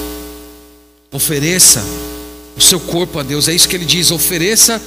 Ofereça o seu corpo a Deus. É isso que ele diz: ofereça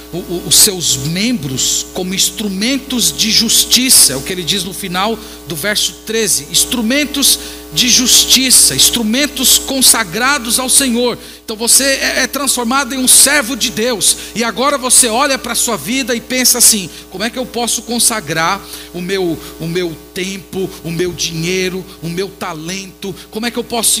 os seus membros como instrumentos de justiça, é o que ele diz no final do verso 13: instrumentos de justiça, instrumentos consagrados ao Senhor. Então você é, é transformado em um servo de Deus, e agora você olha para a sua vida e pensa assim: como é que eu posso consagrar o meu, o meu tempo, o meu dinheiro, o meu talento? Como é que eu posso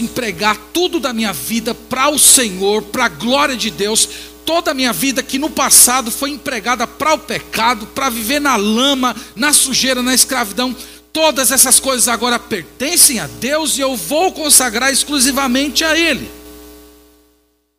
empregar tudo da minha vida para o Senhor, para a glória de Deus? toda a minha vida que no passado foi empregada para o pecado, para viver na lama, na sujeira, na escravidão, todas essas coisas agora pertencem a Deus e eu vou consagrar exclusivamente a Ele.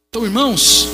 Então, irmãos,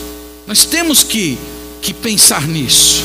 nós temos que, que pensar nisso.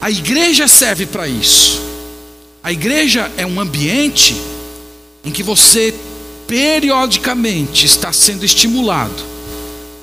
A igreja serve para isso. A igreja é um ambiente em que você periodicamente está sendo estimulado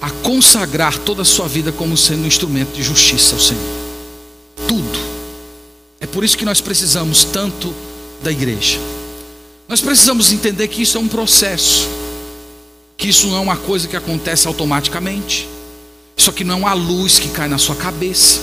a consagrar toda a sua vida como sendo um instrumento de justiça ao Senhor. Tudo. É por isso que nós precisamos tanto da igreja. Nós precisamos entender que isso é um processo, que isso não é uma coisa que acontece automaticamente. Isso aqui não é uma luz que cai na sua cabeça.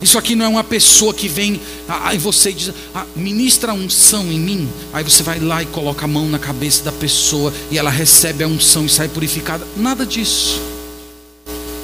Isso aqui não é uma pessoa que vem aí você diz, ah, ministra a unção em mim. Aí você vai lá e coloca a mão na cabeça da pessoa e ela recebe a unção e sai purificada. Nada disso.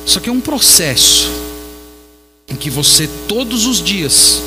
Isso aqui é um processo em que você todos os dias,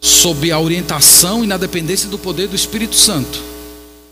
sob a orientação e na dependência do poder do Espírito Santo,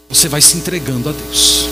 você vai se entregando a Deus.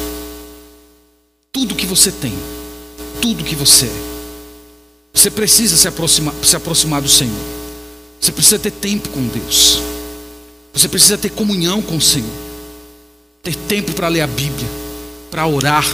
Tudo que você tem, tudo que você é. Você precisa se aproximar, se aproximar do Senhor. Você precisa ter tempo com Deus. Você precisa ter comunhão com o Senhor. Ter tempo para ler a Bíblia, para orar,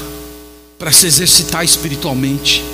para se exercitar espiritualmente.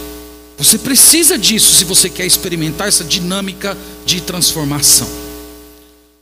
Você precisa disso se você quer experimentar essa dinâmica de transformação.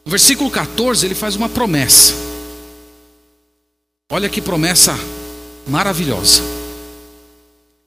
No versículo 14, ele faz uma promessa. Olha que promessa maravilhosa.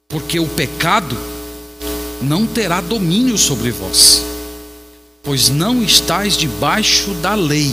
Porque o pecado não terá domínio sobre vós, pois não estáis debaixo da lei,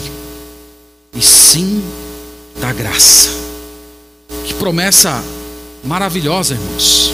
e sim da graça. Que promessa maravilhosa, irmãos.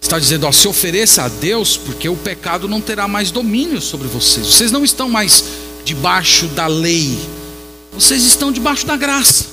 Está dizendo, ó, se ofereça a Deus, porque o pecado não terá mais domínio sobre vocês. Vocês não estão mais debaixo da lei, vocês estão debaixo da graça.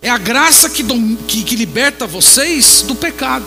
É a graça que, que, que liberta vocês do pecado.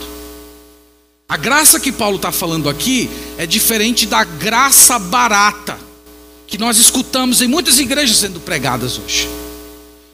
A graça que Paulo está falando aqui é diferente da graça barata que nós escutamos em muitas igrejas sendo pregadas hoje.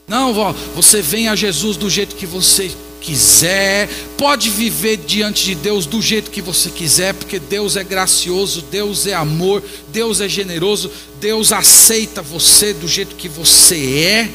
Não, você vem a Jesus do jeito que você quiser, pode viver diante de Deus do jeito que você quiser, porque Deus é gracioso, Deus é amor, Deus é generoso, Deus aceita você do jeito que você é.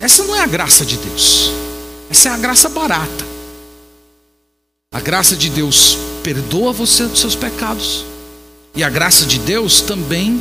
Essa não é a graça de Deus, essa é a graça barata. A graça de Deus perdoa você dos seus pecados. E a graça de Deus também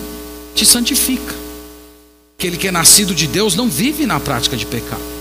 te santifica. Aquele que é nascido de Deus não vive na prática de pecado.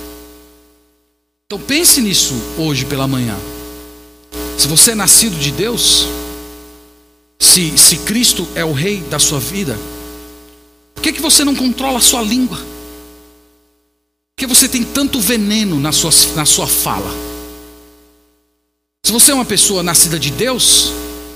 Então pense nisso hoje pela manhã. Se você é nascido de Deus, se, se Cristo é o rei da sua vida, por que, que você não controla a sua língua? Por que você tem tanto veneno na sua, na sua fala? Se você é uma pessoa nascida de Deus,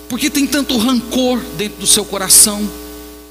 por que tem tanto rancor dentro do seu coração?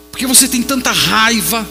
Por que você tem tanta raiva?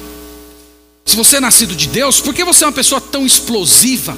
Se você é nascido de Deus, por que você é uma pessoa tão explosiva?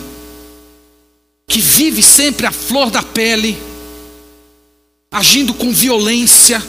Que vive sempre à flor da pele, agindo com violência,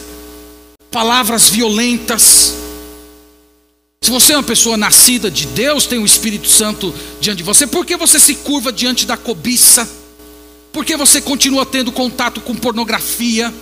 palavras violentas. Se você é uma pessoa nascida de Deus, tem o Espírito Santo diante de você, por que você se curva diante da cobiça? Por que você continua tendo contato com pornografia?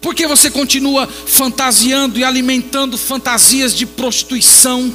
Por que você continua fantasiando e alimentando fantasias de prostituição?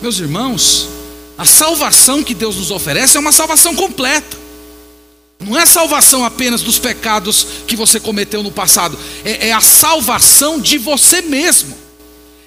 Meus irmãos, a salvação que Deus nos oferece é uma salvação completa. Não é salvação apenas dos pecados que você cometeu no passado, é, é a salvação de você mesmo,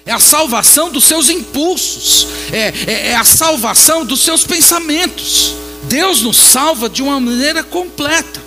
é a salvação dos seus impulsos, é, é, é a salvação dos seus pensamentos. Deus nos salva de uma maneira completa.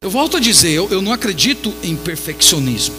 Eu volto a dizer, eu, eu não acredito em perfeccionismo,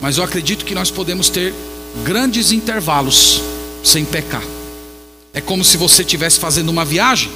mas eu acredito que nós podemos ter grandes intervalos sem pecar. É como se você estivesse fazendo uma viagem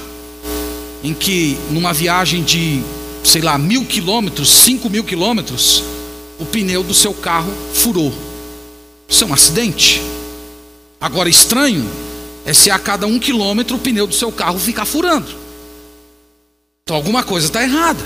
em que numa viagem de, sei lá, mil quilômetros, cinco mil quilômetros, o pneu do seu carro furou. Isso é um acidente. Agora, estranho é se a cada um quilômetro o pneu do seu carro ficar furando. Então, alguma coisa está errada.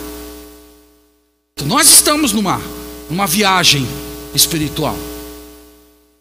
Então, nós estamos numa, numa viagem espiritual.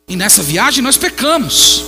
E nessa viagem nós pecamos.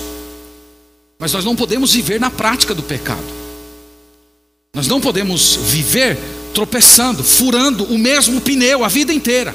Mas nós não podemos viver na prática do pecado. Nós não podemos viver tropeçando, furando o mesmo pneu a vida inteira.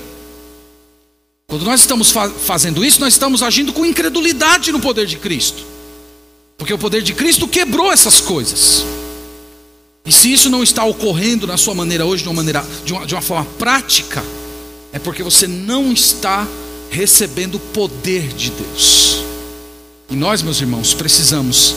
Quando nós estamos fa fazendo isso, nós estamos agindo com incredulidade no poder de Cristo. Porque o poder de Cristo quebrou essas coisas. E se isso não está ocorrendo na sua maneira hoje, de uma, maneira, de uma, de uma forma prática, é porque você não está recebendo o poder de Deus. E nós, meus irmãos, precisamos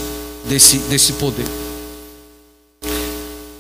desse, desse poder.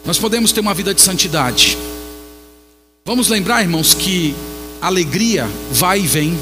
Nós podemos ter uma vida de santidade. Vamos lembrar, irmãos, que alegria vai e vem.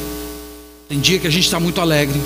Tem dia que a gente está muito alegre,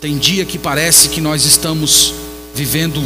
tem dia que parece que nós estamos vivendo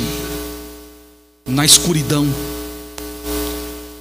na escuridão.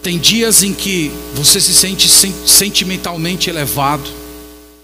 Tem dias em que você se sente sentimentalmente elevado,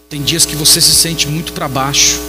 tem dias que você se sente muito para baixo.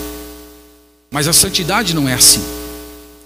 Mas a santidade não é assim.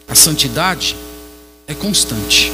A santidade é constante.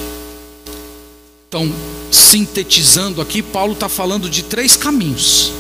Então, sintetizando aqui, Paulo está falando de três caminhos.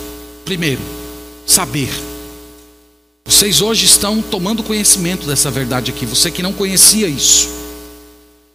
Primeiro, saber. Vocês hoje estão tomando conhecimento dessa verdade aqui, você que não conhecia isso.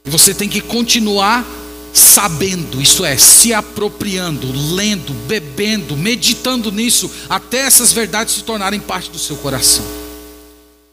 E você tem que continuar sabendo, isso é, se apropriando, lendo, bebendo, meditando nisso, até essas verdades se tornarem parte do seu coração.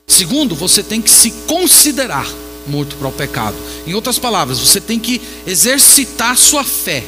Segundo, você tem que se considerar morto para o pecado. Em outras palavras, você tem que exercitar sua fé.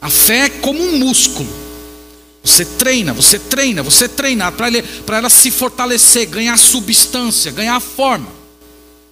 A fé é como um músculo. Você treina, você treina, você treina para ela se fortalecer, ganhar substância, ganhar forma.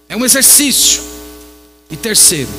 É um exercício. E terceiro,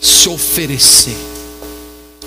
se oferecer,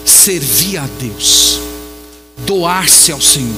servir a Deus, doar-se ao Senhor.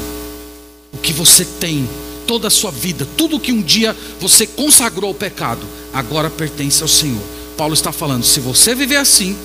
O que você tem toda a sua vida, tudo que um dia você consagrou ao pecado, agora pertence ao Senhor. Paulo está falando: se você viver assim,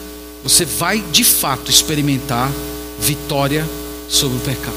você vai de fato experimentar vitória sobre o pecado.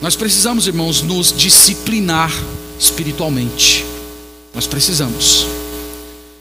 Nós precisamos, irmãos, nos disciplinar espiritualmente. Nós precisamos.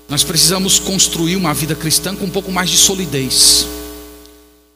Nós precisamos construir uma vida cristã com um pouco mais de solidez.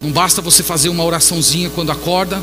Não basta você fazer uma oraçãozinha quando acorda,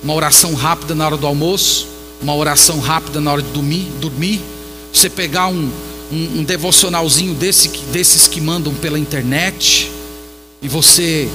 uma oração rápida na hora do almoço, uma oração rápida na hora de dormir, dormir você pegar um, um, um devocionalzinho desse, desses que mandam pela internet e você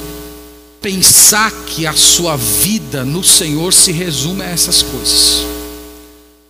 pensar que a sua vida no Senhor se resume a essas coisas.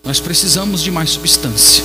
Nós precisamos de mais substância.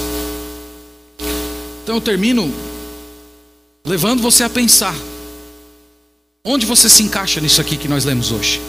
Então eu termino levando você a pensar: onde você se encaixa nisso aqui que nós lemos hoje?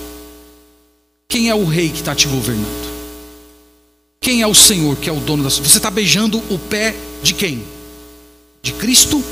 Quem é o rei que está te governando? Quem é o Senhor que é o dono da sua? Você está beijando o pé de quem? De Cristo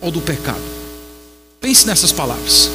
ou do pecado? Pense nessas palavras.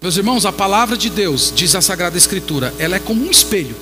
Meus irmãos, a palavra de Deus, diz a Sagrada Escritura, ela é como um espelho.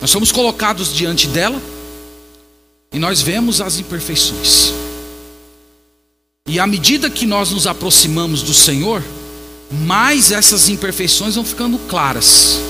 Nós somos colocados diante dela e nós vemos as imperfeições. E à medida que nós nos aproximamos do Senhor, mais essas imperfeições vão ficando claras.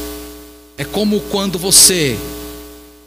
É como quando você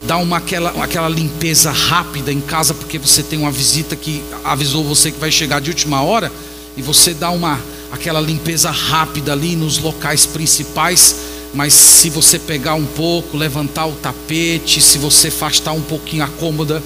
dá uma aquela, aquela limpeza rápida em casa porque você tem uma visita que avisou você que vai chegar de última hora e você dá uma aquela limpeza rápida ali nos locais principais, mas se você pegar um pouco, levantar o tapete, se você afastar um pouquinho a cômoda,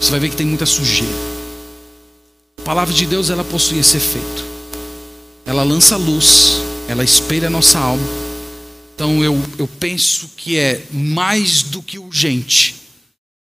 você vai ver que tem muita sujeira. A palavra de Deus ela possui esse efeito. Ela lança luz, ela espelha a nossa alma. Então eu, eu penso que é mais do que urgente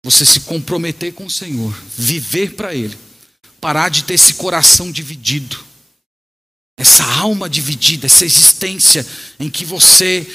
você se comprometer com o Senhor, viver para Ele, parar de ter esse coração dividido essa alma dividida, essa existência em que você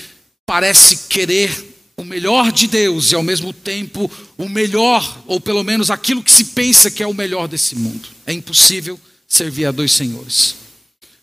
parece querer o melhor de Deus e ao mesmo tempo o melhor, ou pelo menos aquilo que se pensa que é o melhor desse mundo. É impossível servir a dois senhores.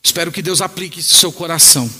Espero que Deus aplique isso no seu coração.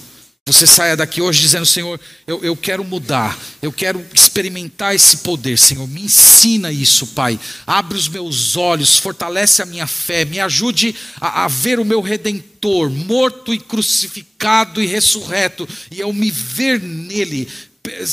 Você saia daqui hoje dizendo: Senhor, eu, eu quero mudar, eu quero experimentar esse poder. Senhor, me ensina isso, Pai. Abre os meus olhos, fortalece a minha fé, me ajude a, a ver o meu redentor, morto e crucificado e ressurreto, e eu me ver nele.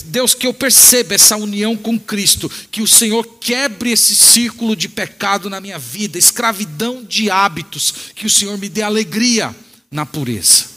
Deus, que eu perceba essa união com Cristo, que o Senhor quebre esse círculo de pecado na minha vida, escravidão de hábitos, que o Senhor me dê alegria na pureza.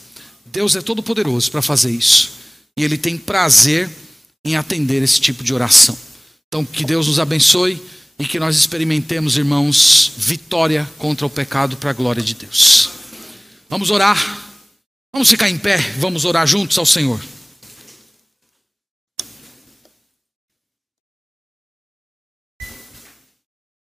Deus é todo poderoso para fazer isso. E Ele tem prazer em atender esse tipo de oração. Então, que Deus nos abençoe e que nós experimentemos, irmãos, vitória contra o pecado para a glória de Deus. Vamos orar. Vamos ficar em pé, vamos orar juntos ao Senhor.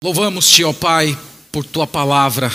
Louvamos-te, ó Pai, por tua palavra.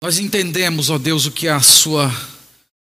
Nós entendemos, ó Deus, o que a sua,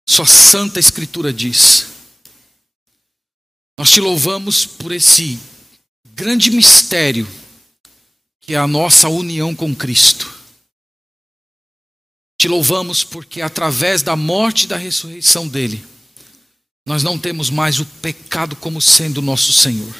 sua santa escritura diz. Nós te louvamos por esse grande mistério que é a nossa união com Cristo. Te louvamos porque através da morte e da ressurreição dele, nós não temos mais o pecado como sendo nosso Senhor.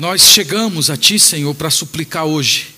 Nós chegamos a Ti, Senhor, para suplicar hoje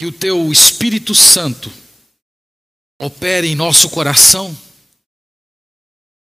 que o teu Espírito Santo opere em nosso coração,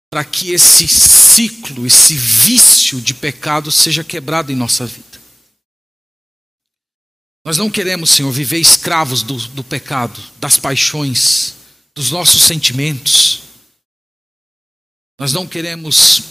para que esse ciclo, esse vício de pecado seja quebrado em nossa vida. Nós não queremos, Senhor, viver escravos do, do pecado, das paixões, dos nossos sentimentos. Nós não queremos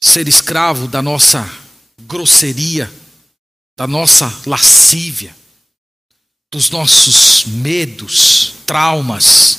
ser escravo da nossa grosseria, da nossa lascívia dos nossos medos, traumas.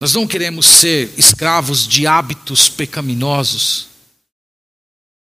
Nós não queremos ser escravos de hábitos pecaminosos.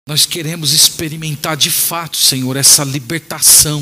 Nós queremos experimentar de fato, Senhor, essa libertação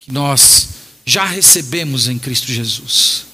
que nós já recebemos em Cristo Jesus.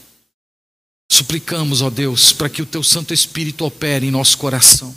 Suplicamos, ó Deus, para que o Teu Santo Espírito opere em nosso coração.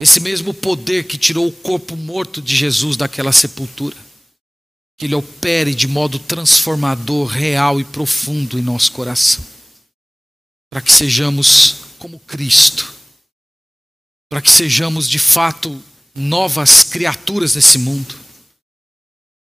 Esse mesmo poder que tirou o corpo morto de Jesus daquela sepultura que Ele opere de modo transformador, real e profundo em nosso coração, para que sejamos como Cristo, para que sejamos de fato novas criaturas nesse mundo,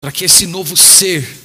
para que esse novo ser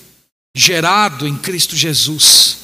gerado em Cristo Jesus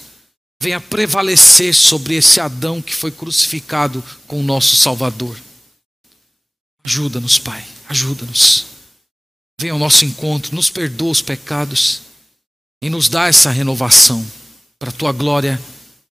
venha prevalecer sobre esse Adão que foi crucificado com o nosso Salvador. Ajuda-nos, Pai, ajuda-nos. Venha ao nosso encontro, nos perdoa os pecados e nos dá essa renovação para a tua glória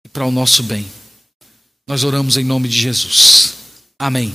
e para o nosso bem. Nós oramos em nome de Jesus. Amém.